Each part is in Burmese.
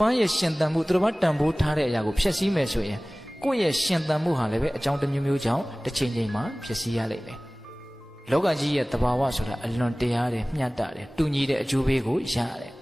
ဘာရဲ့ရှင်သန်မှုသူတော်ဘာတန်ဖိုးထားတဲ့အရာကိုဖျက်ဆီးမယ်ဆိုရင်ကိုယ့်ရဲ့ရှင်သန်မှုဟာလည်းပဲအကြောင်းတစ်မျိုးမျိုးကြောင့်တစ်ချိန်ချိန်မှာဖျက်ဆီးရလိမ့်မယ်လောကကြီးရဲ့တဘာဝဆိုတာအလွန်တရားတယ်မျှတတယ်တူညီတဲ့အကျိုးပေးကိုရတယ်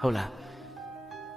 ဟုတ်လား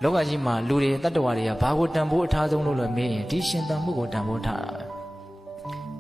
လောကကြီးမှာလူတွေတတ္တဝါတွေကဘာကိုတန်ဖိုးအထားဆုံးလို့လဲမေးရင်ဒီရှင်သန်မှုကိုတန်ဖိုးထားတာပဲ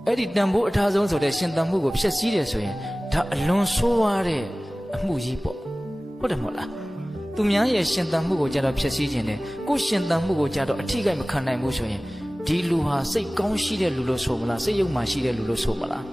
အဲ့ဒီတန်ဖိုးအထားဆုံးဆိုတဲ့ရှင်သန်မှုကိုဖျက်ဆီးတယ်ဆိုရင်ဒါအလွန်ဆိုးရတဲ့အမှုကြီးပေါ့ဟုတ်တယ်မဟုတ်လား သူများရဲ့ရှင်သန်မှုကိုကြတော့ဖြစ်စည်းခြင်းတယ်ကိုရှင်သန်မှုကိုကြတော့အထီးကိုက်မခံနိုင်ဘူးဆိုရင်ဒီလူဟာစိတ်ကောင်းရှိတဲ့လူလို့ဆိုမလားစိတ်ယုံမှရှိတဲ့လူလို့ဆိုမလား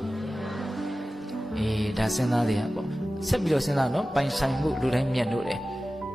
အေးဒါစဉ်းစားသေးရပေါ့ဆက်ပြီးတော့စဉ်းစားနော်ပိုင်ဆိုင်မှုလူတိုင်းမြတ်လို့တယ်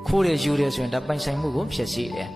ခိုးတယ်ယူတယ်ဆိုရင်ဒါပိုင်ဆိုင်မှုကိုဖြစ်စည်းတယ်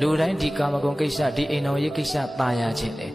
လူတိုင်းဒီကာမဂုဏ်ကိစ္စဒီအိမ်တော်ရေးကိစ္စပါရခြင်းတယ်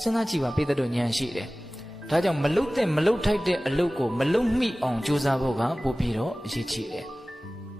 စဉ်းစားကြည့်ပါပိသက်တို့ဉာဏ်ရှိတယ်ဒါကြောင့်မလုတ်တဲ့မလုတ်ထိုက်တဲ့အလုတ်ကိုမလုတ်မိအောင်ကြိုးစားဖို့ကပို့ပြီးတော့အရေးကြီးတယ်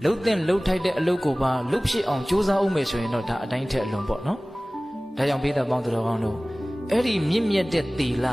လှုပ်တဲ့လှုပ်ထိုက်တဲ့အလုပ်ကိုပါလှုပ်ဖြစ်အောင်ကြိုးစားအောင်မယ်ဆိုရင်တော့ဒါအတိုင်းထက်အလွန်ပေါ့နော်။ဒါကြောင့်ဘိဒပေါင်းသူတော်ကောင်းတို့အဲ့ဒီမြင့်မြတ်တဲ့သီလ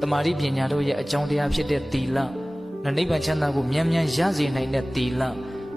တမာတိပညာတို့ရဲ့အကြောင်းတရားဖြစ်တဲ့သီလနဲ့နိဗ္ဗာန်ချမ်းသာကိုမြန်မြန်ရစေနိုင်တဲ့သီလ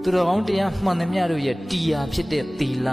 သူတော်ကောင်းတရားမှန်သမျှတို့ရဲ့တရားဖြစ်တဲ့သီလ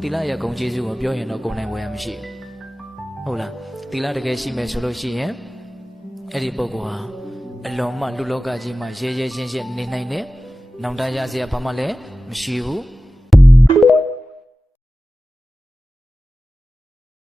သီလရဲ့ဂုဏ်ကျေးဇူးကိုပြောရင်တော့ကိုယ်နိုင်ဝယ်ရမရှိဘူးဟုတ်လားသီလတကယ်ရှိမယ်ဆိုလို့ရှိရင်အဲ့ဒီပုဂ္ဂိုလ်ဟာအလွန်မှလူလောကကြီးမှာရဲရဲရှင်းရှင်းနေနိုင်တဲ့ နောင်တရစရာဘာမှလည်းမရှိဘူး